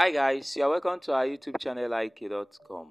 Hi guys, you are welcome to our YouTube channel ik.com.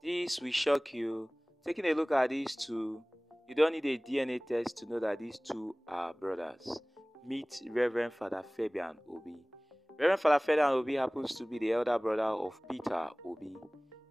This will shock you. Taking a look at these two, you don't need a DNA test to know that these two are brothers. Meet Reverend Father Fabian Obi. Reverend Father Fabian Obi happens to be the elder brother of Peter Obi.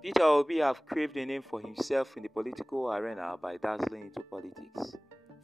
Peter Obi have craved a name for himself in the political arena by dazzling into politics.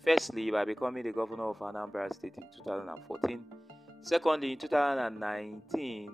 Firstly, by becoming the governor of Anambra State in 2014. Secondly, in 2019,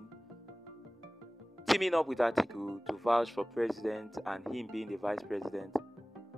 teaming up with Atiku to vouch for president and him being the vice president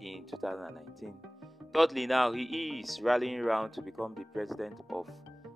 in 2019. Thirdly, now he is rallying around to become the president of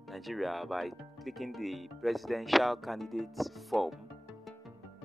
Nigeria by clicking the presidential candidate form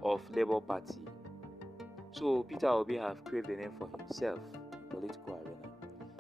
of Labour Party. So Peter Obi have craved a name for himself in political arena.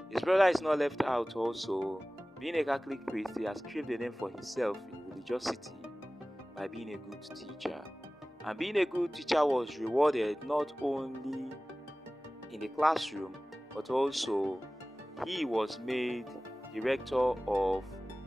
His brother is not left out also. Being a Catholic priest, he has craved a name for himself in religiosity by being a good teacher. And being a good teacher was rewarded not only in the classroom, but also he was made director of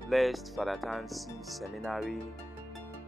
Blessed Father Seminary,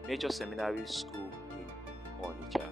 Major Seminary School in Onitsha.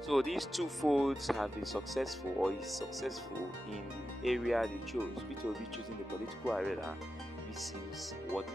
So these two folds have been successful or is successful in the area they chose. Peter will be choosing the political arena, this seems worthy,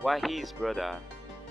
while his brother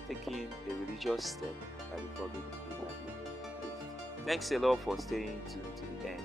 taking a religious step becoming a Catholic Thanks a lot for staying tuned to the end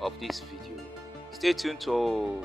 of this video. Stay tuned to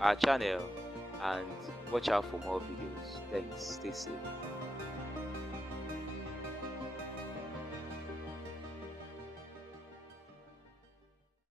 our channel and watch out for more videos. Thanks. Stay safe.